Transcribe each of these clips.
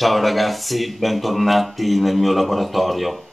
Ciao ragazzi, bentornati nel mio laboratorio.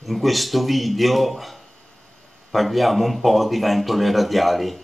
In questo video parliamo un po' di ventole radiali.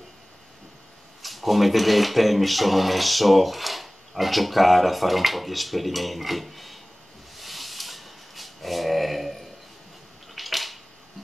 Come vedete mi sono messo a giocare, a fare un po' di esperimenti. Eh,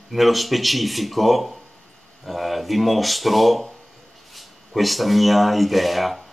nello specifico eh, vi mostro questa mia idea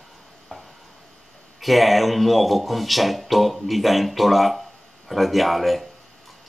che è un nuovo concetto di ventola radiale.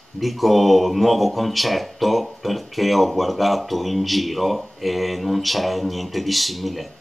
Dico nuovo concetto perché ho guardato in giro e non c'è niente di simile.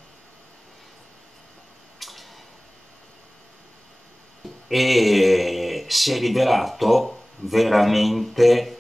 E si è rivelato veramente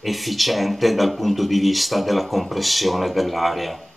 efficiente dal punto di vista della compressione dell'aria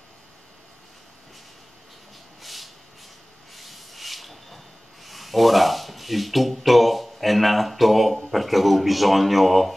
Ora, il tutto è nato perché avevo bisogno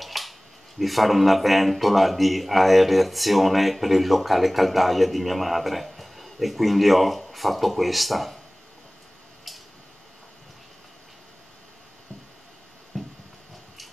di fare una ventola di aereazione per il locale caldaia di mia madre. E quindi ho fatto questa.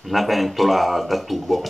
Una ventola da tubo.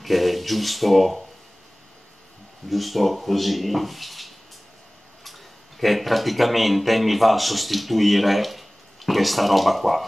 Che è giusto, giusto così che praticamente mi va a sostituire questa roba qua.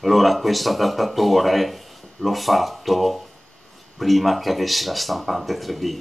Allora questo adattatore l'ho fatto prima che avessi la stampante 3D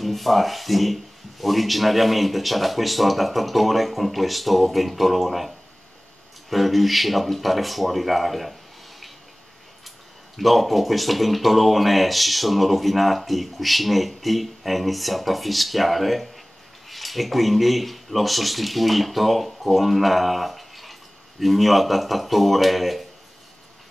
infatti originariamente c'era questo adattatore con questo ventolone per riuscire a buttare fuori l'aria Dopo questo ventolone si sono rovinati i cuscinetti, è iniziato a fischiare e quindi l'ho sostituito con uh, il mio adattatore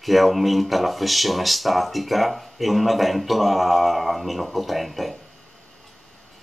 che aumenta la pressione statica e una ventola meno potente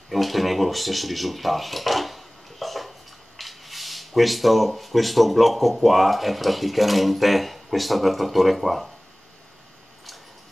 e ottenevo lo stesso risultato. Questo, questo blocco qua è praticamente questo adattatore qua.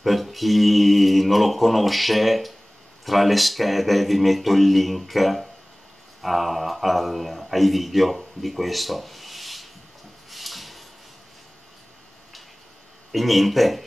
Per chi non lo conosce tra le schede vi metto il link a, a, ai video di questo. E niente.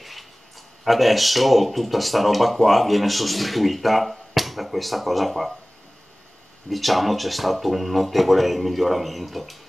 Adesso tutta sta roba qua viene sostituita da questa cosa qua. Diciamo c'è stato un notevole miglioramento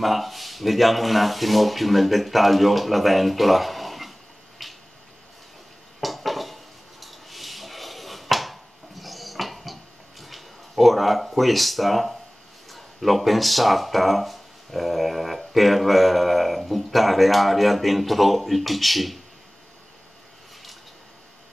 ma vediamo un attimo più nel dettaglio la ventola. Ora questa l'ho pensata eh, per eh, buttare aria dentro il pc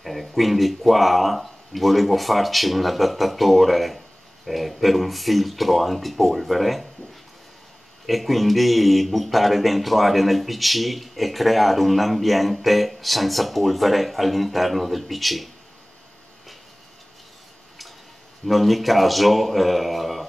eh, quindi qua volevo farci un adattatore eh, per un filtro antipolvere e quindi buttare dentro aria nel PC e creare un ambiente senza polvere all'interno del PC. In ogni caso, eh,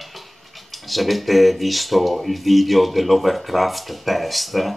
se avete visto il video dell'Overcraft test,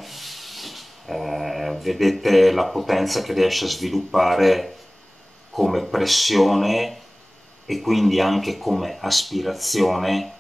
eh, vedete la potenza che riesce a sviluppare come pressione e quindi anche come aspirazione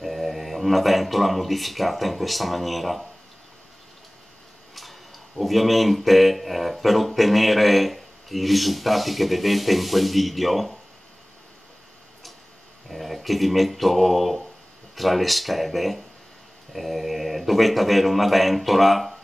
eh, una ventola modificata in questa maniera. Ovviamente eh, per ottenere i risultati che vedete in quel video, eh, che vi metto tra le schede, eh, dovete avere una ventola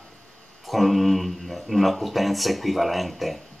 con una potenza equivalente.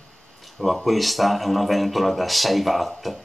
Allora, questa è una ventola da 6 watt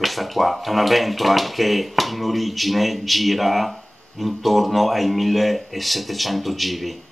questa qua. È una ventola che in origine gira intorno ai 1700 giri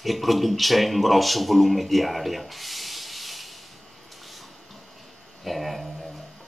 e produce un grosso volume di aria. Eh,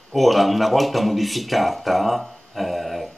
ora una volta modificata eh,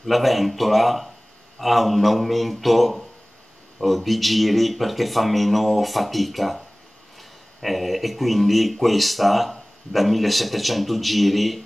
la ventola ha un aumento oh, di giri perché fa meno fatica. Eh, e quindi questa da 1700 giri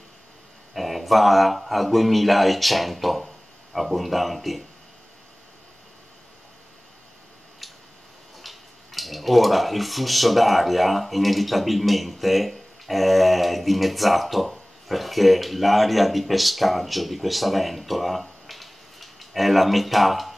eh, va a 2100 abbondanti. Ora il flusso d'aria inevitabilmente è dimezzato perché l'aria di pescaggio di questa ventola è la metà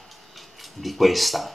di questa,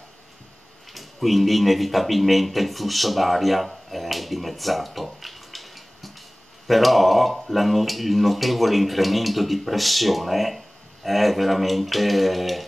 quindi inevitabilmente il flusso d'aria è dimezzato. Però la, il notevole incremento di pressione è veramente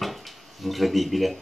incredibile.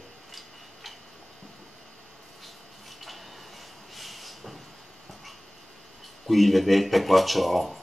Qui vedete qua ho,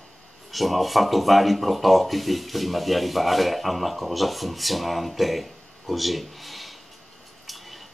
insomma, ho fatto vari prototipi prima di arrivare a una cosa funzionante così.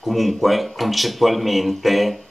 Comunque concettualmente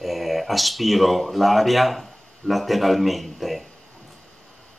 eh, aspiro l'aria lateralmente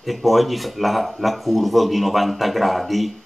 e poi la, la curvo di 90 gradi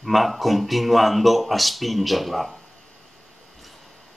ma continuando a spingerla.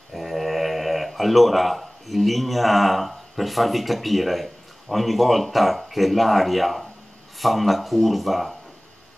Eh, allora, in linea per farvi capire, ogni volta che l'aria fa una curva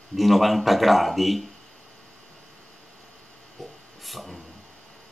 di 90 gradi,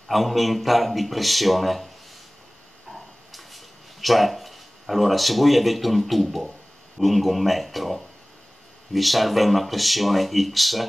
aumenta di pressione. Cioè, allora, se voi avete un tubo lungo un metro, vi serve una pressione X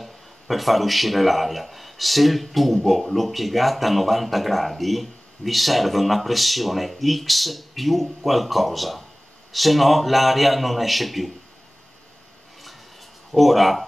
per far uscire l'aria. Se il tubo lo piegate a 90 gradi, vi serve una pressione X più qualcosa, se no l'aria non esce più. Ora,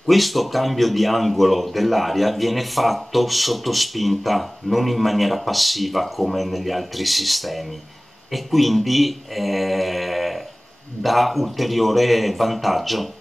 questo cambio di angolo dell'aria viene fatto sotto spinta, non in maniera passiva come negli altri sistemi e quindi eh, dà ulteriore vantaggio.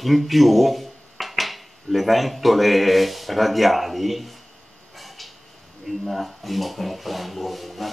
In più le ventole radiali, un attimo che ne prendo una,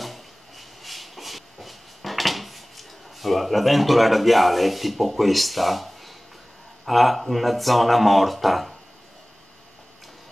allora, la ventola radiale tipo questa ha una zona morta.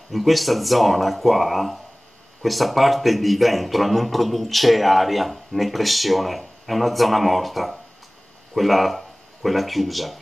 In questa zona qua questa parte di ventola non produce aria né pressione, è una zona morta, quella, quella chiusa.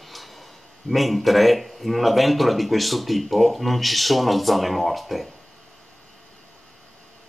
Mentre in una ventola di questo tipo non ci sono zone morte,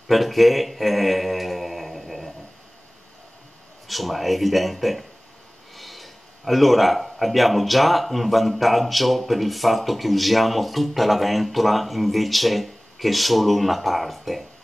perché è, insomma è evidente. Allora abbiamo già un vantaggio per il fatto che usiamo tutta la ventola invece che solo una parte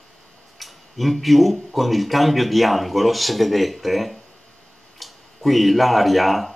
in più con il cambio di angolo se vedete qui l'aria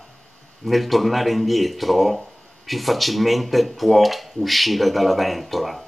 nel tornare indietro più facilmente può uscire dalla ventola.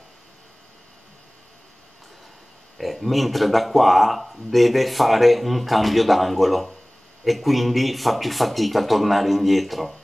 Eh, mentre da qua deve fare un cambio d'angolo e quindi fa più fatica a tornare indietro.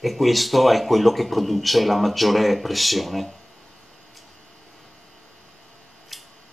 E questo è quello che produce la maggiore pressione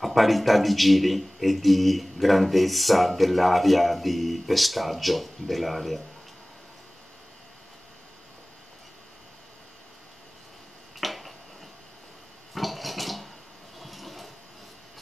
a parità di giri e di grandezza dell'area di pescaggio dell'area.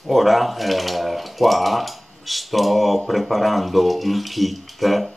Ora eh, qua sto preparando un kit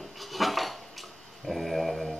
eh,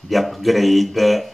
di upgrade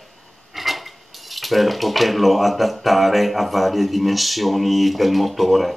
per poterlo adattare a varie dimensioni del motore.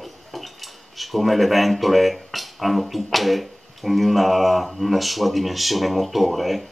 Siccome le ventole hanno tutte ognuna una sua dimensione motore,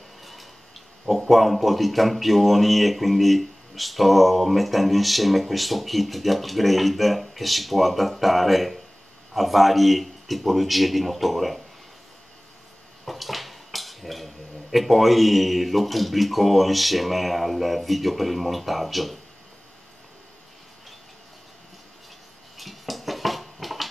ho qua un po' di campioni e quindi sto mettendo insieme questo kit di upgrade che si può adattare a varie tipologie di motore e poi lo pubblico insieme al video per il montaggio.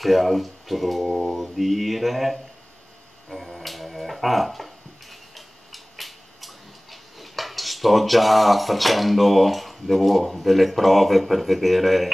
Che altro dire? Eh, ah, sto già facendo devo, delle prove per vedere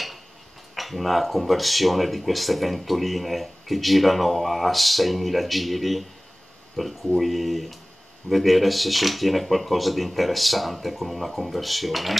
una conversione di queste ventoline che girano a 6.000 giri, per cui vedere se si ottiene qualcosa di interessante con una conversione.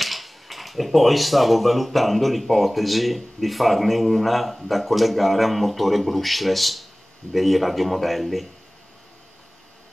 E poi stavo valutando l'ipotesi di farne una da collegare a un motore brushless dei radiomodelli.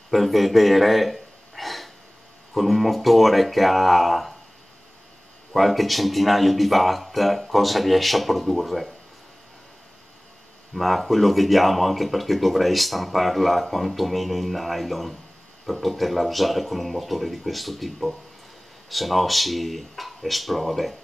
per vedere con un motore che ha qualche centinaio di watt cosa riesce a produrre ma quello vediamo anche perché dovrei stamparla quantomeno in nylon per poterla usare con un motore di questo tipo. Se no si esplode.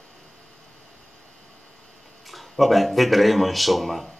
Vabbè vedremo insomma.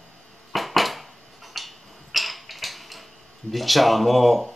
Diciamo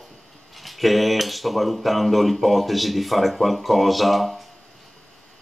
che sto valutando l'ipotesi di fare qualcosa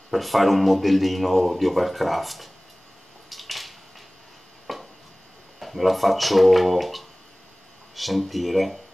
per fare un modellino di overcraft me la faccio sentire.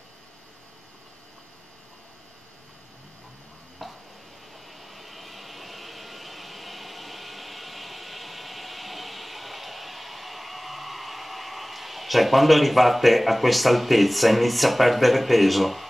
Cioè quando arrivate a questa altezza inizia a perdere peso.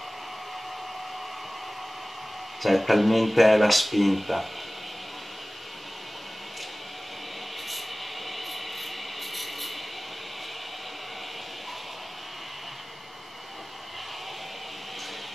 Cioè talmente è la spinta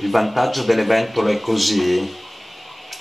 Il vantaggio delle ventole così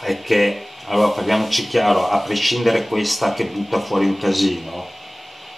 è che, allora parliamoci chiaro, a prescindere questa che butta fuori un casino,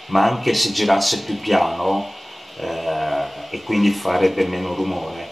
ma anche se girasse più piano eh, e quindi farebbe meno rumore,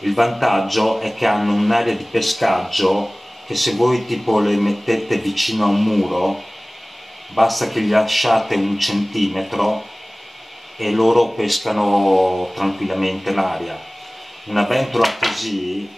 il vantaggio è che hanno un'area di pescaggio che se voi tipo le mettete vicino a un muro, basta che gli lasciate un centimetro e loro pescano tranquillamente l'aria una ventola così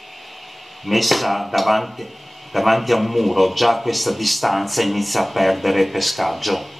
messa davanti, davanti a un muro già a questa distanza inizia a perdere pescaggio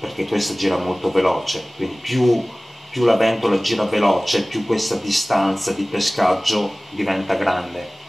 perché questa gira molto veloce. Quindi più, più la ventola gira veloce più questa distanza di pescaggio diventa grande.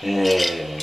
E...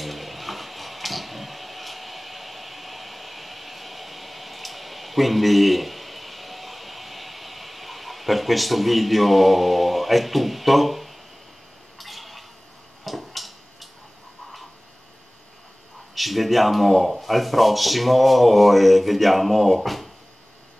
quindi per questo video è tutto. Ci vediamo al prossimo e vediamo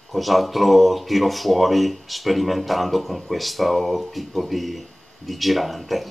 cos'altro tiro fuori sperimentando con questo tipo di, di girante.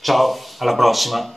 Ciao alla prossima.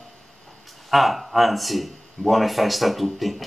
Ah anzi buone feste a tutti